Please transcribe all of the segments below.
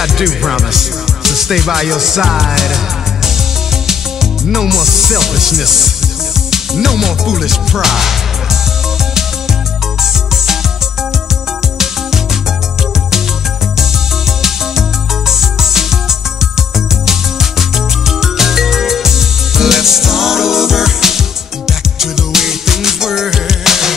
I do promise to stay by your side. No more selfishness, no more foolish pride.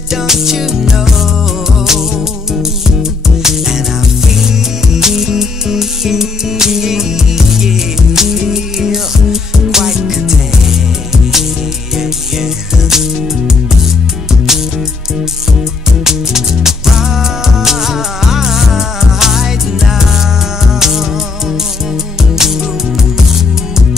don't you know?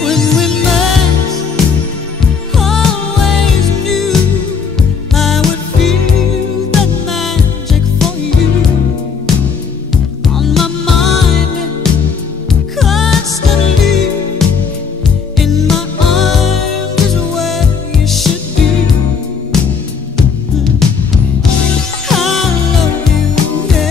when we